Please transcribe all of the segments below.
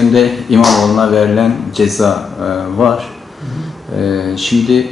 dönemde İmamoğlu'na verilen ceza e, var. E, şimdi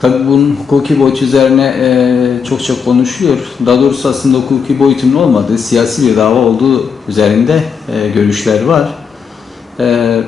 tabii bunun hukuki boyut üzerine e, çok çok konuşuluyor. Daha doğrusu aslında hukuki boyutunun olmadığı, siyasi bir dava olduğu üzerinde e, görüşler var. E,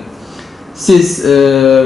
siz e,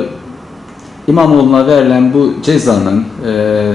İmamoğlu'na verilen bu cezanın e,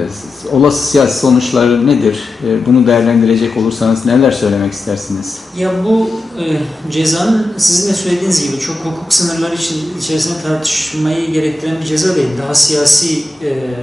olası siyasi sonuçları nedir? E, bunu değerlendirecek olursanız neler söylemek istersiniz? Ya bu e, cezanın sizin de söylediğiniz gibi çok hukuk sınırları için içerisinde tartışmayı gerektiren bir ceza değil. Daha siyasi e,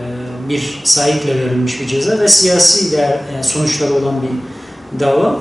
bir sahiple verilmiş bir ceza ve siyasi değer, yani sonuçları olan bir dava.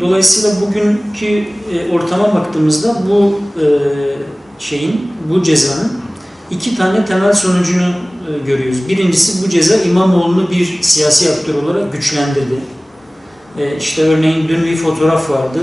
Dolayısıyla bugünkü e, ortama baktığımızda bu e, şeyin, bu cezanın iki tane temel sonucunu e, görüyoruz. Birincisi bu ceza İmamoğlu'nu bir siyasi aktör olarak güçlendirdi. E, işte örneğin dün bir fotoğraf vardı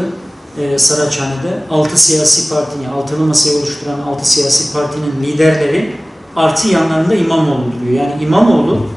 e, Saraçhane'de. Altı siyasi partinin, altılı masayı oluşturan altı siyasi partinin liderleri artı yanlarında İmamoğlu duruyor. Yani İmamoğlu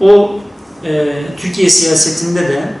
o e, Türkiye siyasetinde de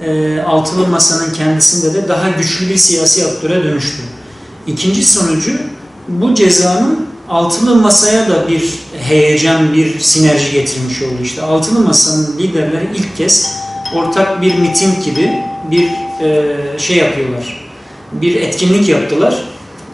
e, altılı masanın kendisinde de daha güçlü bir siyasi aktöre dönüştü. İkinci sonucu bu cezanın altılı masaya da bir heyecan, bir sinerji getirmiş oldu. İşte altılı masanın liderleri ilk kez ortak bir miting gibi bir e, şey yapıyorlar. Bir etkinlik yaptılar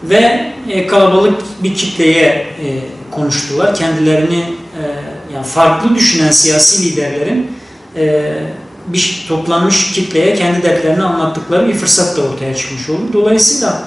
ve e, kalabalık bir kitleye e, konuştular. Kendilerini e, yani farklı düşünen siyasi liderlerin e, bir toplanmış kitleye kendi dertlerini anlattıkları bir fırsat da ortaya çıkmış oldu. Dolayısıyla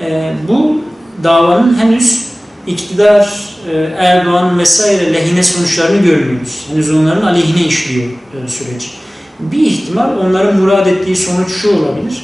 e, bu davanın henüz iktidar, e, Erdoğan vesaire lehine sonuçlarını görmüyoruz. Henüz onların aleyhine işliyor e, süreç. Bir ihtimal onların murad ettiği sonuç şu olabilir.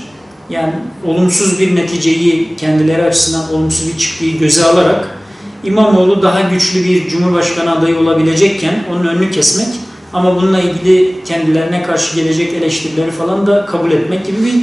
Yani olumsuz bir neticeyi kendileri açısından olumsuz bir çıktığı göze alarak İmamoğlu daha güçlü bir cumhurbaşkanı adayı olabilecekken onun önünü kesmek ama bununla ilgili kendilerine karşı gelecek eleştirileri falan da kabul etmek gibi bir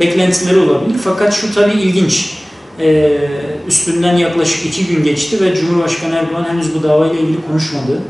beklentileri olabilir. Fakat şu tabii ilginç. Ee, üstünden yaklaşık iki gün geçti ve Cumhurbaşkanı Erdoğan henüz bu davayla ilgili konuşmadı.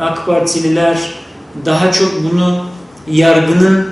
AK Partililer daha çok bunu yargının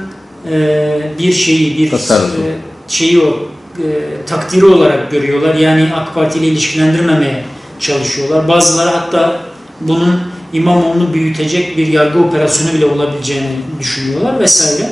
e, bir şeyi, bir e, şeyi o e, takdiri olarak görüyorlar. Yani AK Parti ile ilişkilendirmemeye çalışıyorlar. Bazıları hatta bunun İmamoğlu'nu büyütecek bir yargı operasyonu bile olabileceğini düşünüyorlar vesaire.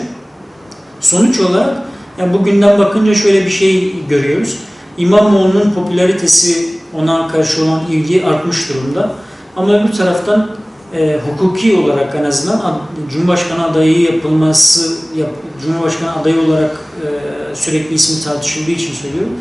Sonuç olarak yani bugünden bakınca şöyle bir şey görüyoruz. İmamoğlu'nun popülaritesi ona karşı olan ilgi artmış durumda. Ama öbür taraftan e, hukuki olarak en azından Cumhurbaşkanı adayı yapılması, yap, Cumhurbaşkanı adayı olarak e, sürekli ismi tartışıldığı için söylüyorum.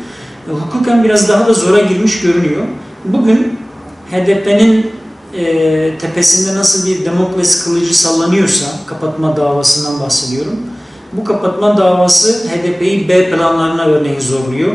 E, hukuken biraz daha da zora girmiş görünüyor. Bugün HDP'nin e, tepesinde nasıl bir Damokles kılıcı sallanıyorsa, kapatma davasından bahsediyorum. Bu kapatma davası HDP'yi B planlarına örneğin zorluyor.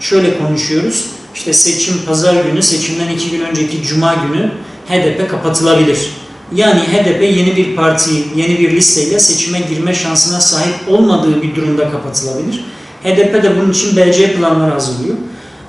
Şöyle konuşuyoruz, işte seçim pazar günü, seçimden iki gün önceki cuma günü HDP kapatılabilir. Yani HDP yeni bir parti, yeni bir listeyle seçime girme şansına sahip olmadığı bir durumda kapatılabilir. HDP de bunun için BC planları hazırlıyor.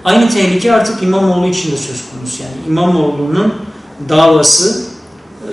Aynı tehlike artık İmamoğlu için de söz konusu. Yani İmamoğlu'nun davası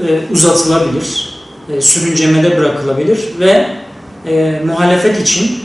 e, uzatılabilir, e, sürüncemede bırakılabilir ve e, muhalefet için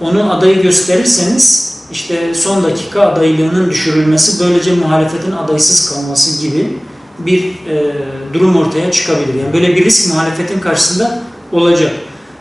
onu adayı gösterirseniz işte son dakika adaylığının düşürülmesi böylece muhalefetin adaysız kalması gibi bir e, durum ortaya çıkabilir. Yani böyle bir risk muhalefetin karşısında olacak.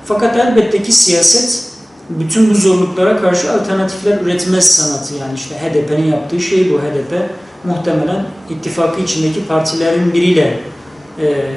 Fakat elbette ki siyaset bütün bu zorluklara karşı alternatifler üretmez sanatı. Yani işte HDP'nin yaptığı şey bu. HDP muhtemelen ittifakı içindeki partilerin biriyle e,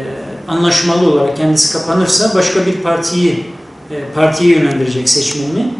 anlaşmalı olarak kendisi kapanırsa başka bir partiyi e, partiye yönlendirecek seçmenini.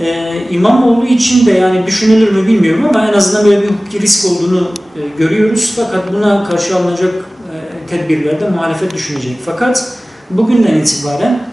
E, İmamoğlu için de yani düşünülür mü bilmiyorum ama en azından böyle bir hukuki risk olduğunu e, görüyoruz. Fakat buna karşı alınacak e, tedbirlerde muhalefet düşünecek. Fakat bugünden itibaren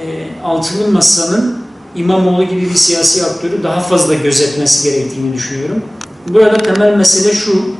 e, altılı masanın İmamoğlu gibi bir siyasi aktörü daha fazla gözetmesi gerektiğini düşünüyorum. Burada temel mesele şu,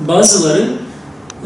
bazıları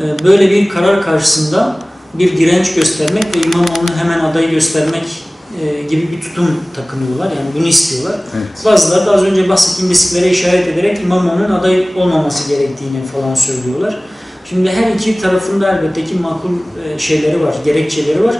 e, böyle bir karar karşısında bir direnç göstermek ve İmamoğlu'nu hemen adayı göstermek e, gibi bir tutum takınıyorlar. Yani bunu istiyorlar. Evet. Bazıları da az önce bahsettiğim risklere işaret ederek İmamoğlu'nun aday olmaması gerektiğini falan söylüyorlar. Şimdi her iki tarafında elbette ki makul e, şeyleri var, gerekçeleri var.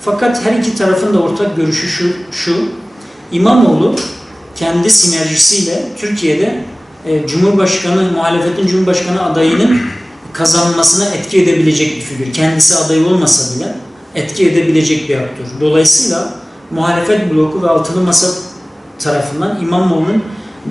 Fakat her iki tarafın da ortak görüşü şu, şu İmamoğlu kendi sinerjisiyle Türkiye'de e, Cumhurbaşkanı, muhalefetin Cumhurbaşkanı adayının kazanmasına etki edebilecek bir figür. Kendisi aday olmasa bile etki edebilecek bir aktör. Dolayısıyla muhalefet bloku ve altılı masa tarafından İmamoğlu'nun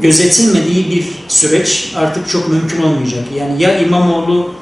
gözetilmediği bir süreç artık çok mümkün olmayacak. Yani ya İmamoğlu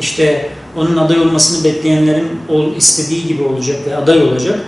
işte onun aday olmasını bekleyenlerin ol, istediği gibi olacak ve aday olacak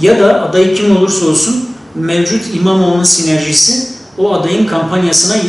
ya da aday kim olursa olsun mevcut İmamoğlu'nun sinerjisi o adayın kampanyasına e,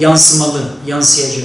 yansımalı, yansıyacak.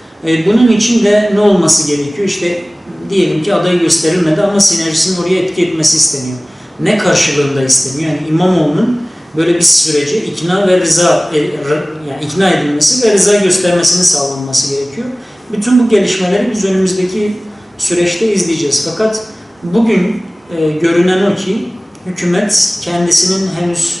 E, bunun için de ne olması gerekiyor? İşte diyelim ki aday gösterilmedi ama sinerjisinin oraya etki etmesi isteniyor. Ne karşılığında isteniyor? Yani İmamoğlu'nun böyle bir sürece ikna ve rıza e, yani ikna edilmesi ve rıza göstermesini sağlanması gerekiyor. Bütün bu gelişmeleri biz önümüzdeki süreçte izleyeceğiz. Fakat bugün e, görünen o ki hükümet kendisinin henüz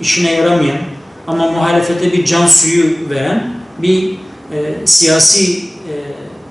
işine yaramayan ama muhalefete bir can suyu veren bir e, siyasi e,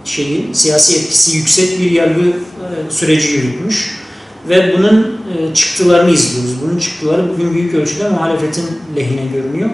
şeyi, siyasi etkisi yüksek bir yargı e, süreci yürütmüş ve bunun e, çıktılarını izliyoruz. Bunun çıktıları bugün büyük ölçüde muhalefetin lehine görünüyor.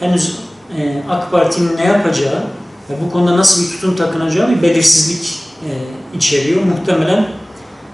Henüz e, AK Parti'nin ne yapacağı ve bu konuda nasıl bir tutum takınacağı bir belirsizlik e, içeriyor. Muhtemelen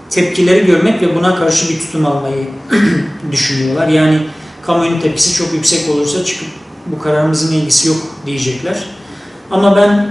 tepkileri görmek ve buna karşı bir tutum almayı düşünüyorlar. Yani kamuoyunun tepkisi çok yüksek olursa çıkıp bu kararımızın ilgisi yok diyecekler. Ama ben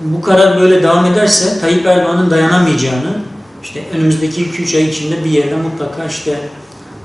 bu karar böyle devam ederse Tayyip Erdoğan'ın dayanamayacağını işte önümüzdeki 2-3 ay içinde bir yerde mutlaka işte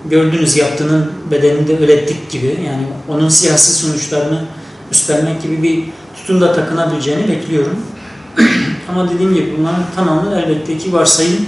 gördüğünüz yaptığının bedelini de ödettik gibi yani onun siyasi sonuçlarını üstlenmek gibi bir tutum da takınabileceğini bekliyorum. Ama dediğim gibi bunların tamamı elbette ki varsayım.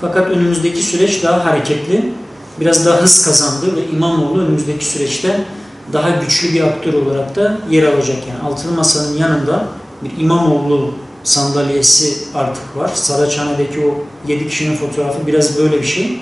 Fakat önümüzdeki süreç daha hareketli, biraz daha hız kazandı ve İmamoğlu önümüzdeki süreçte daha güçlü bir aktör olarak da yer alacak. Yani altılı masanın yanında bir İmamoğlu sandalyesi artık var. Saraçhane'deki o 7 kişinin fotoğrafı biraz böyle bir şey.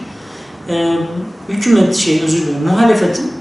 Ee, hükümet şey özür dilerim muhalefetin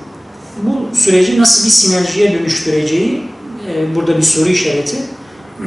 bu süreci nasıl bir sinerjiye dönüştüreceği e, burada bir soru işareti.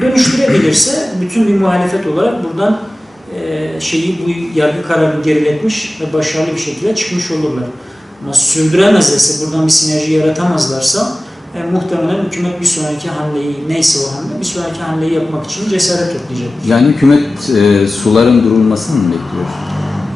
Dönüştürebilirse bütün bir muhalefet olarak buradan e, şeyi bu yargı kararını geriletmiş ve başarılı bir şekilde çıkmış olurlar. Ama sürdüremezlerse, buradan bir sinerji yaratamazlarsa e, muhtemelen hükümet bir sonraki hamleyi, neyse o hamle, bir sonraki hamleyi yapmak için cesaret toplayacaktır. Yani hükümet e, suların durulmasını mı bekliyor?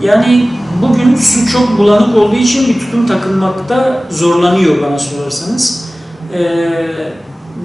Yani bugün su çok bulanık olduğu için bir tutum takılmakta zorlanıyor bana sorarsanız. Ee,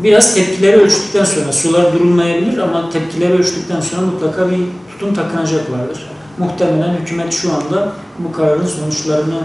biraz tepkileri ölçtükten sonra, sular durulmayabilir ama tepkileri ölçtükten sonra mutlaka bir tutum takınacaklardır. Muhtemelen hükümet şu anda bu kararın sonuçlarını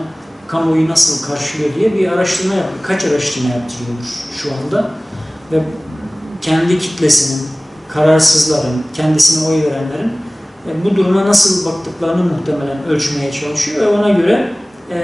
kamuoyu nasıl karşılıyor diye bir araştırma yaptı. Kaç araştırma yaptırıyordur şu anda ve kendi kitlesinin, kararsızların, kendisine oy verenlerin e, bu duruma nasıl baktıklarını muhtemelen ölçmeye çalışıyor ve ona göre e,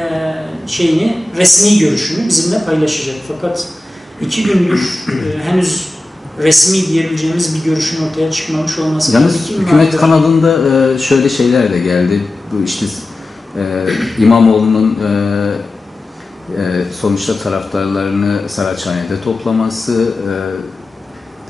şeyini, resmi görüşünü bizimle paylaşacak. Fakat iki gündür e, henüz resmi diyebileceğimiz bir görüşün ortaya çıkmamış olması Yalnız hükümet muhakkak- kanalında e, şöyle şeyler de geldi. Bu işte e, İmamoğlu'nun e, e, sonuçta taraftarlarını Saraçhane'de toplaması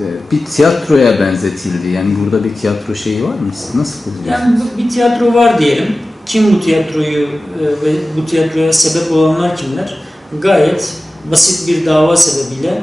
e, bir tiyatroya benzetildi. Yani burada bir tiyatro şeyi var mı? Siz nasıl buluyorsunuz? Yani bir tiyatro var diyelim. Kim bu tiyatroyu ve bu tiyatroya sebep olanlar kimler? Gayet basit bir dava sebebiyle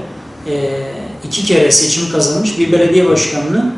iki kere seçim kazanmış bir belediye başkanını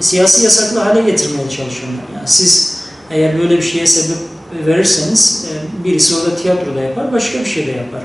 siyasi yasaklı hale getirmeye çalışanlar. Yani siz eğer böyle bir şeye sebep verirseniz e, birisi orada tiyatroda yapar, başka bir şey de yapar.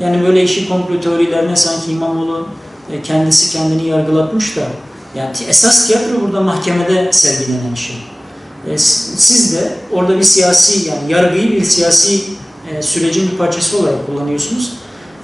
Yani böyle işi komplo teorilerine sanki İmamoğlu e, kendisi kendini yargılatmış da yani esas tiyatro burada mahkemede sergilenen şey. E, Siz de orada bir siyasi yani yargıyı bir siyasi sürecin bir parçası olarak kullanıyorsunuz.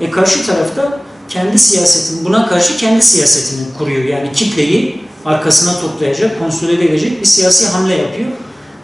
E karşı tarafta kendi siyasetin buna karşı kendi siyasetini kuruyor. Yani kitleyi arkasına toplayacak, konsolide edecek bir siyasi hamle yapıyor.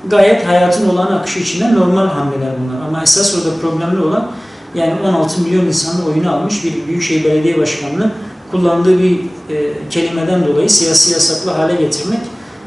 Gayet hayatın olağan akışı içinde normal hamleler bunlar. Ama esas orada problemli olan yani 16 milyon insanın oyunu almış bir Büyükşehir Belediye Başkanı'nı kullandığı bir e, kelimeden dolayı siyasi yasaklı hale getirmek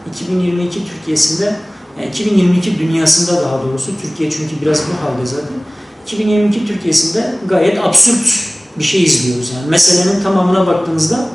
2022 Türkiye'sinde, yani 2022 dünyasında daha doğrusu, Türkiye çünkü biraz bu halde zaten, 2022 Türkiye'sinde gayet absürt bir şey izliyoruz. Yani meselenin tamamına baktığınızda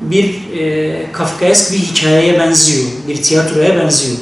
bir e, Kafkaesk bir hikayeye benziyor, bir tiyatroya benziyor.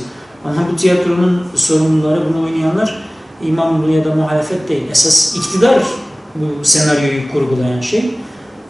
Ama bu tiyatronun sorumluları, bunu oynayanlar İmamoğlu ya da muhalefet değil. Esas iktidar bu senaryoyu kurgulayan şey.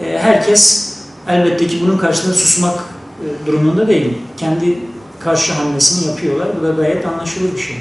E, herkes elbette ki bunun karşısında susmak e, durumunda değil. Kendi karşı hamlesini yapıyorlar. Bu da gayet anlaşılır bir şey.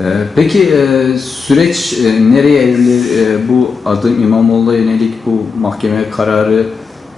Ee, Peki e, süreç e, nereye evrilir? E, Bu adım İmamoğlu'na yönelik bu mahkeme kararı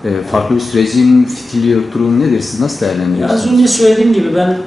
e, farklı bir sürecin fitiliyor durum nedir? Siz nasıl Ya az değerlendiriyorsunuz? önce söylediğim gibi ben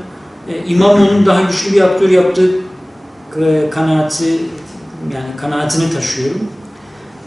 e, İmamoğlu'nun daha güçlü bir aktör yaptığı e, kanaati yani kanaatini taşıyorum.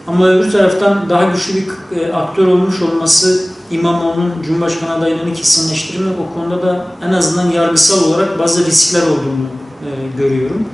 Ama öbür taraftan daha güçlü bir e, aktör olmuş olması İmamoğlu'nun Cumhurbaşkanı adaylığını kesinleştirmek o konuda da en azından yargısal olarak bazı riskler olduğunu e, görüyorum.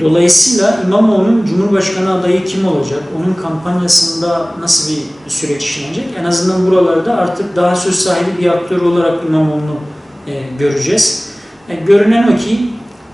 Dolayısıyla İmamoğlu'nun Cumhurbaşkanı adayı kim olacak? Onun kampanyasında nasıl bir süreç işlenecek? En azından buralarda artık daha söz sahibi bir aktör olarak İmamoğlu'nu e, göreceğiz. E, görünen o ki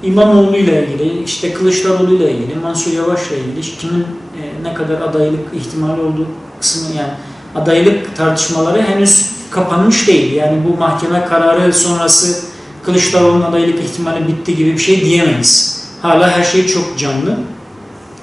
İmamoğlu ile ilgili, işte Kılıçdaroğlu ile ilgili, Mansur Yavaş'la ilgili kimin e, ne kadar adaylık ihtimali olduğu kısmı yani adaylık tartışmaları henüz kapanmış değil. Yani bu mahkeme kararı sonrası Kılıçdaroğlu'nun adaylık ihtimali bitti gibi bir şey diyemeyiz. Hala her şey çok canlı.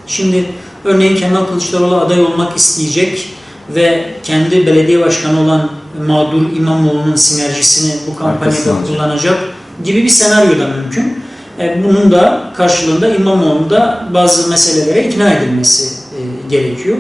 Şimdi örneğin Kemal Kılıçdaroğlu aday olmak isteyecek ve kendi belediye başkanı olan mağdur İmamoğlu'nun sinerjisini bu kampanyada kullanacak gibi bir senaryo da mümkün. E, Bunun da karşılığında İmamoğlu'nun da bazı meselelere ikna edilmesi e, gerekiyor.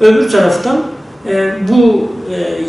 Öbür taraftan e, bu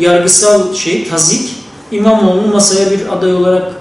yargısal şey, tazik İmamoğlu'nu masaya bir aday olarak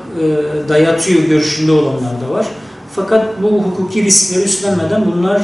dayatıyor görüşünde olanlar da var. Fakat bu hukuki riskleri üstlenmeden bunları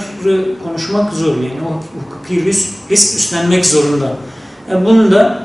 konuşmak zor. Yani o hukuki risk, risk üstlenmek zorunda. E, bunu da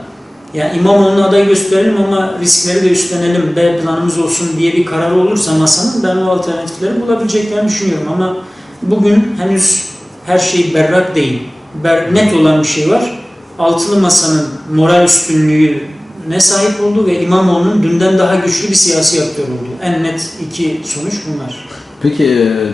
yani İmamoğlu'nu aday gösterelim ama riskleri de üstlenelim, B planımız olsun diye bir karar olursa masanın ben o alternatifleri bulabileceklerini düşünüyorum ama bugün henüz her şey berrak değil. Ber, net olan bir şey var. Altılı Masa'nın moral üstünlüğü ne sahip olduğu ve İmamoğlu'nun dünden daha güçlü bir siyasi aktör olduğu. En net iki sonuç bunlar. Peki e,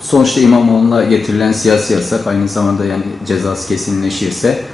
sonuçta İmamoğlu'na getirilen siyasi yasak aynı zamanda yani cezası kesinleşirse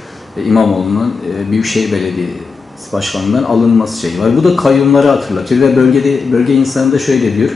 İmamoğlu'nun e, Büyükşehir Belediyesi Başkanlığı'ndan alınması şeyi var. Bu da kayyumları hatırlatıyor ve bölgede bölge insanı da şöyle diyor.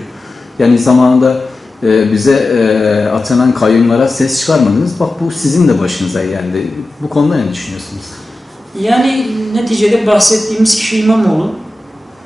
Yani zamanında e, bize e, atanan kayyumlara ses çıkarmadınız. Bak bu sizin de başınıza geldi. Bu konuda ne düşünüyorsunuz? Yani neticede bahsettiğimiz kişi İmamoğlu.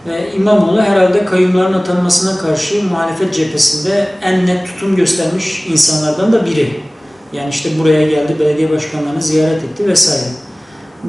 Ve İmamoğlu herhalde kayyumların atanmasına karşı muhalefet cephesinde en net tutum göstermiş insanlardan da biri. Yani işte buraya geldi, belediye başkanlarını ziyaret etti vesaire.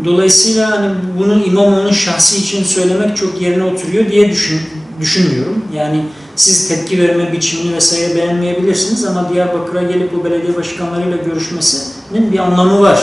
Dolayısıyla hani bunu İmamoğlu'nun şahsi için söylemek çok yerine oturuyor diye düşün, düşünmüyorum. Yani siz tepki verme biçimini vesaire beğenmeyebilirsiniz ama Diyarbakır'a gelip bu belediye başkanlarıyla görüşmesinin bir anlamı var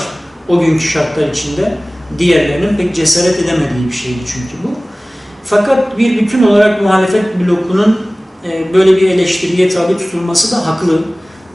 o günkü şartlar içinde. Diğerlerinin pek cesaret edemediği bir şeydi çünkü bu. Fakat bir bütün olarak muhalefet blokunun e, böyle bir eleştiriye tabi tutulması da haklı.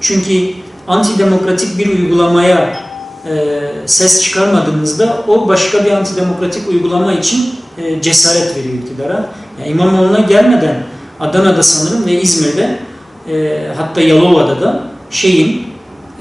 Çünkü antidemokratik bir uygulamaya e, ses çıkarmadığınızda o başka bir antidemokratik uygulama için e, cesaret veriyor iktidara. Yani İmamoğlu'na gelmeden Adana'da sanırım ve İzmir'de e, hatta Yalova'da da şeyin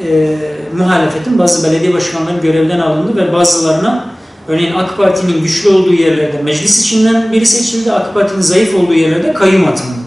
e, muhalefetin bazı belediye başkanları görevden alındı ve bazılarına örneğin AK Parti'nin güçlü olduğu yerlerde meclis içinden biri seçildi, AK Parti'nin zayıf olduğu yerlerde kayyum atandı.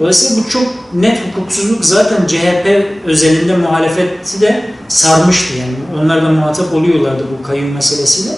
Dolayısıyla bu çok net hukuksuzluk zaten CHP özelinde muhalefeti de sarmıştı yani. Onlar da muhatap oluyorlardı bu kayyum meselesiyle.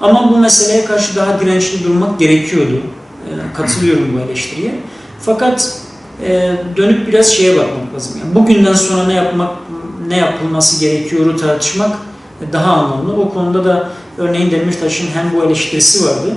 Ama bu meseleye karşı daha dirençli durmak gerekiyordu. E, katılıyorum bu eleştiriye. Fakat e, dönüp biraz şeye bakmak lazım. Yani bugünden sonra ne yapmak, ne yapılması gerekiyoru tartışmak daha anlamlı. O konuda da örneğin Demirtaş'ın hem bu eleştirisi vardı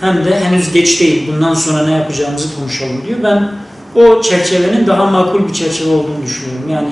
hem de henüz geç değil bundan sonra ne yapacağımızı konuşalım diyor. Ben o çerçevenin daha makul bir çerçeve olduğunu düşünüyorum. Yani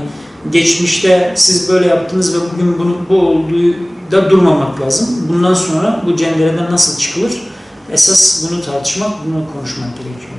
geçmişte siz böyle yaptınız ve bugün bunu bu olduğu da durmamak lazım. Bundan sonra bu cendereden nasıl çıkılır? Esas bunu tartışmak, bunu konuşmak gerekiyor.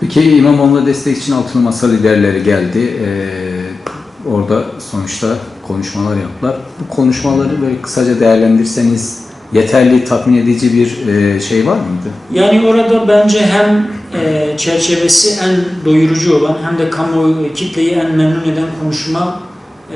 Peki İmamoğlu'na destek için altılı masa liderleri geldi. Ee, orada sonuçta konuşmalar yaptılar. Bu konuşmaları böyle kısaca değerlendirseniz yeterli, tatmin edici bir e, şey var mıydı? Yani orada bence hem e, çerçevesi en doyurucu olan hem de kamuoyu kitleyi en memnun eden konuşma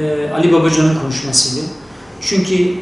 e, Ali Babacan'ın konuşmasıydı. Çünkü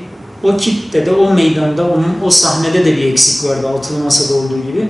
o kitlede, o meydanda, onun, o sahnede de bir eksik vardı altılı masada olduğu gibi.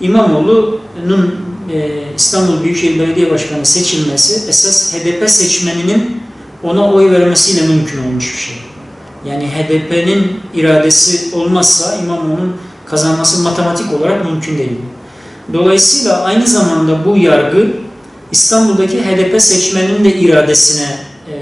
İmamoğlu'nun İstanbul Büyükşehir Belediye Başkanı seçilmesi esas HDP seçmeninin ona oy vermesiyle mümkün olmuş bir şey. Yani HDP'nin iradesi olmazsa İmamoğlu'nun kazanması matematik olarak mümkün değil. Dolayısıyla aynı zamanda bu yargı İstanbul'daki HDP seçmeninin de iradesine e,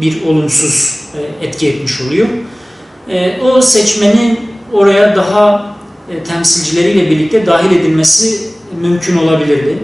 bir olumsuz e, etki etmiş oluyor. E, o seçmenin oraya daha e, temsilcileriyle birlikte dahil edilmesi mümkün olabilirdi.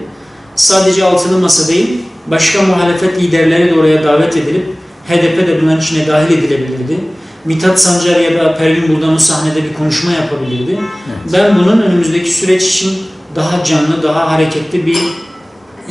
Sadece altılı masa değil, başka muhalefet liderleri de oraya davet edilip HDP de bunların içine dahil edilebilirdi. Mithat Sancar ya da Pervin buradan o sahnede bir konuşma yapabilirdi. Evet. Ben bunun önümüzdeki süreç için daha canlı, daha hareketli bir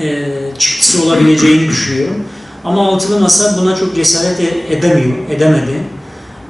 e, çıktısı olabileceğini düşünüyorum. Ama altılı masa buna çok cesaret e- edemiyor, edemedi.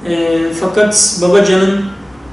E, fakat Babacan'ın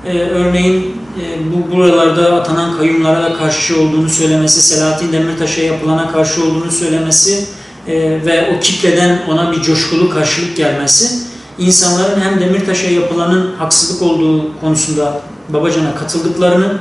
e, örneğin e, bu buralarda atanan kayyumlara da karşı olduğunu söylemesi, Selahattin Demirtaş'a yapılana karşı olduğunu söylemesi e, ve o kitleden ona bir coşkulu karşılık gelmesi insanların hem Demirtaş'a yapılanın haksızlık olduğu konusunda Babacan'a katıldıklarını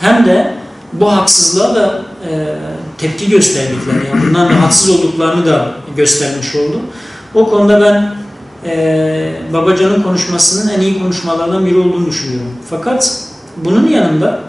hem de bu haksızlığa da e, tepki gösterdiklerini, yani bundan rahatsız olduklarını da göstermiş oldu. O konuda ben e, Babacan'ın konuşmasının en iyi konuşmalardan biri olduğunu düşünüyorum. Fakat bunun yanında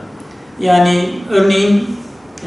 yani örneğin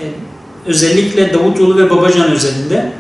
e, özellikle Davutoğlu ve Babacan özelinde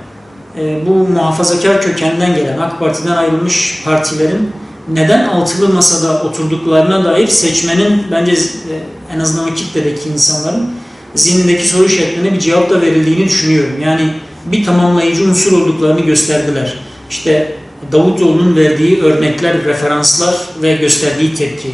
e, bu muhafazakar kökenden gelen AK Parti'den ayrılmış partilerin neden altılı masada oturduklarına dair seçmenin bence e, en azından o kitledeki insanların zihnindeki soru şekline bir cevap da verildiğini düşünüyorum. Yani bir tamamlayıcı unsur olduklarını gösterdiler. İşte Davutoğlu'nun verdiği örnekler, referanslar ve gösterdiği tepki.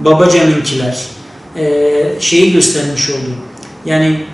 Babacan'ınkiler e, şeyi göstermiş oldu. Yani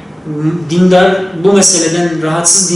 dindar, bu meseleden rahatsız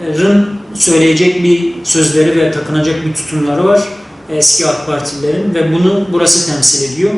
dindarların söyleyecek bir sözleri ve takınacak bir tutumları var eski AK Partililerin ve bunu burası temsil ediyor.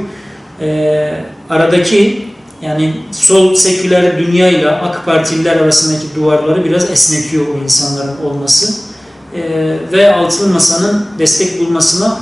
E, aradaki yani sol seküler dünya ile AK Partililer arasındaki duvarları biraz esnetiyor o insanların olması. Ee, ve altılı masanın destek bulmasına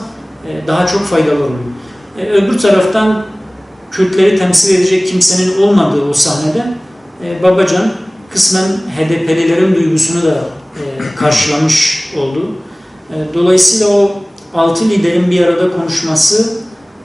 e, daha çok faydalı oluyor. E, öbür taraftan Kürtleri temsil edecek kimsenin olmadığı o sahnede e, Babacan kısmen HDP'lilerin duygusunu da e, karşılamış oldu. E, dolayısıyla o altı liderin bir arada konuşması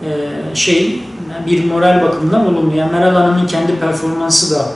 e, şey bir moral bakımından olumlu. Yani Meral Hanım'ın kendi performansı da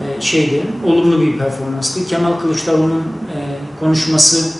e, şeydi, olumlu bir performanstı. Kemal Kılıçdaroğlu'nun e, konuşması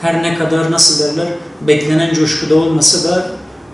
her ne kadar nasıl derler beklenen coşkuda olmasa da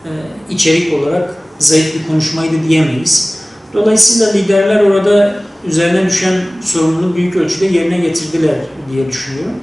e, içerik olarak zayıf bir konuşmaydı diyemeyiz. Dolayısıyla liderler orada üzerine düşen sorumluluğu büyük ölçüde yerine getirdiler diye düşünüyorum.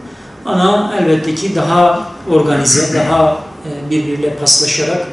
Ama elbette ki daha organize, daha e, birbiriyle paslaşarak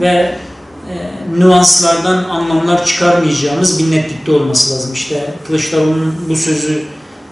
ve e, nüanslardan anlamlar çıkarmayacağımız bir netlikte olması lazım. İşte Kılıçdaroğlu'nun bu sözü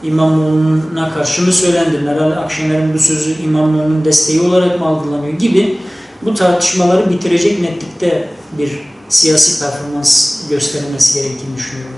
İmamoğlu'na karşı mı söylendi, Meral Akşener'in bu sözü İmamoğlu'nun desteği olarak mı algılanıyor gibi bu tartışmaları bitirecek netlikte bir siyasi performans gösterilmesi gerektiğini düşünüyorum.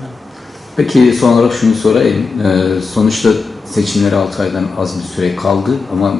Peki son olarak şunu sorayım. Ee, sonuçta seçimlere 6 aydan az bir süre kaldı ama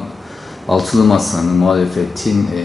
altılı masanın, muhalefetin e,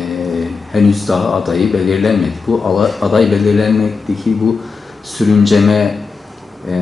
henüz daha adayı belirlenmedi. Bu aday belirlenmekteki bu sürünceme e,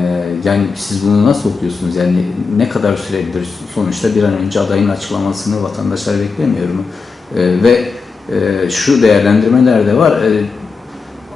yani siz bunu nasıl okuyorsunuz? Yani ne kadar sürebilir? Sonuçta bir an önce adayın açıklamasını vatandaşlar beklemiyor mu? E, ve e, şu değerlendirmeler de var. E,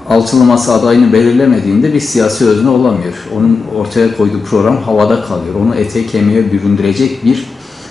altılı masa adayını belirlemediğinde bir siyasi özne olamıyor. Onun ortaya koyduğu program havada kalıyor. Onu ete kemiğe büründürecek bir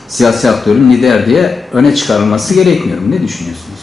siyasi aktörün lider diye öne çıkarılması gerekmiyor mu? Ne düşünüyorsunuz?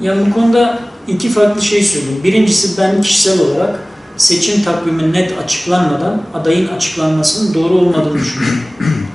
Yani bu konuda iki farklı şey söyleyeyim. Birincisi ben kişisel olarak seçim takvimi net açıklanmadan adayın açıklanmasının doğru olmadığını düşünüyorum.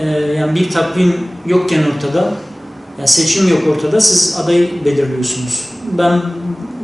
Ee, yani bir takvim yokken ortada, yani seçim yok ortada, siz adayı belirliyorsunuz. Ben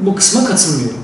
bu kısma katılmıyorum.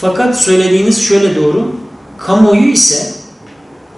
Fakat söylediğiniz şöyle doğru, kamuoyu ise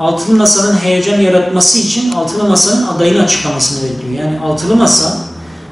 Altılı Masa'nın heyecan yaratması için Altılı Masa'nın adayını açıklamasını bekliyor. Yani Altılı Masa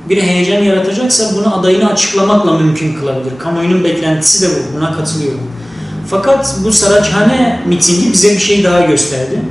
bir heyecan yaratacaksa bunu adayını açıklamakla mümkün kılabilir. Kamuoyunun beklentisi de bu. Buna katılıyorum. Fakat bu Saraçhane mitingi bize bir şey daha gösterdi.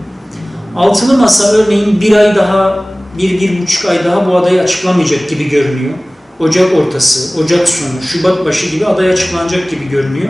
Altılı Masa örneğin bir ay daha, bir, bir buçuk ay daha bu adayı açıklamayacak gibi görünüyor. Ocak ortası, Ocak sonu, Şubat başı gibi aday açıklanacak gibi görünüyor.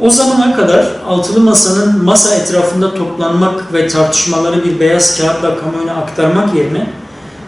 O zamana kadar altılı masanın masa etrafında toplanmak ve tartışmaları bir beyaz kağıtla kamuoyuna aktarmak yerine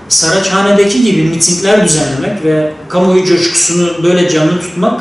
Saraçhane'deki gibi mitingler düzenlemek ve kamuoyu coşkusunu böyle canlı tutmak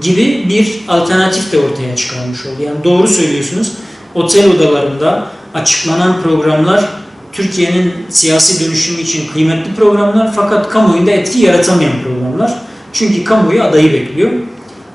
gibi bir alternatif de ortaya çıkarmış oldu. Yani doğru söylüyorsunuz. Otel odalarında açıklanan programlar Türkiye'nin siyasi dönüşümü için kıymetli programlar fakat kamuoyunda etki yaratamayan programlar. Çünkü kamuoyu adayı bekliyor.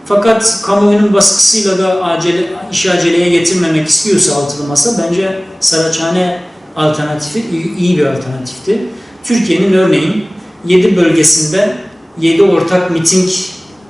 Fakat kamuoyunun baskısıyla da acele, işi aceleye getirmemek istiyorsa altılı masa bence Saraçhane alternatifi iyi, bir alternatifti. Türkiye'nin örneğin 7 bölgesinde 7 ortak miting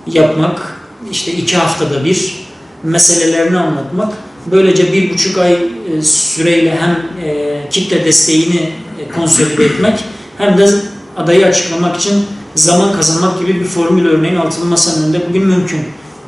yapmak, işte iki haftada bir meselelerini anlatmak, böylece bir buçuk ay e, süreyle hem e, kitle desteğini e, konsolide etmek hem de adayı açıklamak için zaman kazanmak gibi bir formül örneğin altılı masanın önünde bugün mümkün.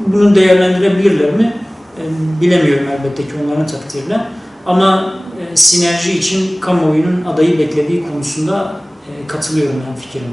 Bunu değerlendirebilirler mi? E, Bilemiyorum elbette ki onların takdirle. Ama e, sinerji için kamuoyunun adayı beklediği konusunda e, katılıyorum ben fikrime.